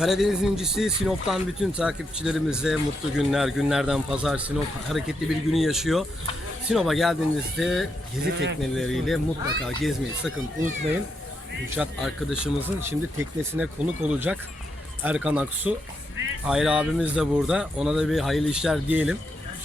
Karadeniz incisi Sinop'tan bütün takipçilerimize mutlu günler. Günlerden pazar Sinop hareketli bir günü yaşıyor. Sinop'a geldiğinizde gezi tekneleriyle mutlaka gezmeyi sakın unutmayın. Kürşat arkadaşımızın şimdi teknesine konuk olacak Erkan Aksu. Hayri abimiz de burada. Ona da bir hayırlı işler diyelim.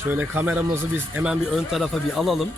Şöyle kameramızı biz hemen bir ön tarafa bir alalım.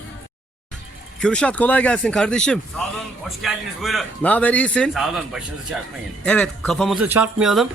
Kürşat kolay gelsin kardeşim. Sağ olun, hoş geldiniz. Buyurun. Ne haber iyisin? Sağ olun, başınızı çarpmayın. Evet kafamızı çarpmayalım.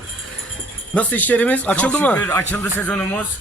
Nasıl işlerimiz? Açıldı Çok mı? şükür açıldı sezonumuz.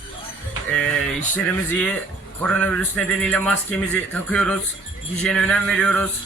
Ee, işlerimiz iyi. Koronavirüs nedeniyle maskemizi takıyoruz. Hijyene önem veriyoruz.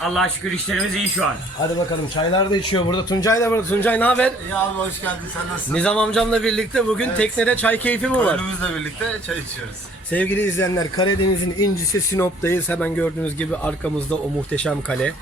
Allah'a şükür işlerimiz iyi şu an. Hadi bakalım çaylar da içiyor burada. Tuncay da burada. Tuncay ne haber? İyi abi hoş geldin sen nasılsın? Nizam amcamla birlikte bugün teknede çay keyfi mi var? Önümüzle birlikte çay içiyoruz. Sevgili izleyenler Karadeniz'in incisi Sinop'tayız. Hemen gördüğünüz gibi arkamızda o muhteşem kale.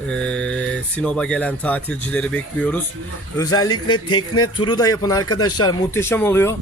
Ee, Sinop'a gelen tatilcileri bekliyoruz. Özellikle tekne turu da yapın arkadaşlar. Muhteşem oluyor.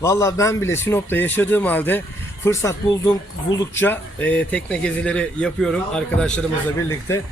Valla ben bile Sinop'ta yaşadığım halde fırsat buldum buldukça e, tekne gezileri yapıyorum arkadaşlarımızla birlikte.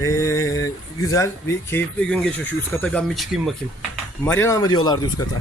Ee, güzel bir keyifli gün geçiyor. Şu üst kata ben bir çıkayım bakayım. Mariana mı diyorlardı üst kata?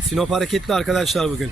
Sinop hareketli arkadaşlar bugün.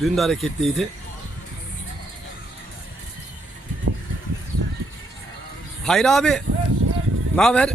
Dün de hareketliydi. Hayır abi. Ne haber?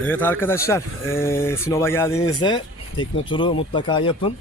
Evet arkadaşlar, eee Sinop'a geldiğinizde tekne turu mutlaka yapın.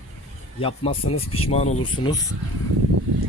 Yapmazsanız pişman olursunuz.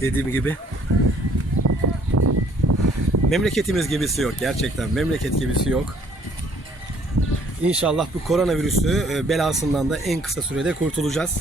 Dediğim gibi Memleketimiz gibisi yok gerçekten. Memleket gibisi yok. İnşallah bu koronavirüsü e, belasından da en kısa sürede kurtulacağız.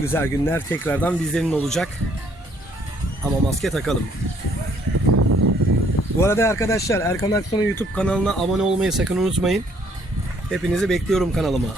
Güzel günler tekrardan bizlerin olacak. Ama maske takalım. Bu arada arkadaşlar Erkan Aksu'nun YouTube kanalına abone olmayı sakın unutmayın. Hepinizi bekliyorum kanalıma.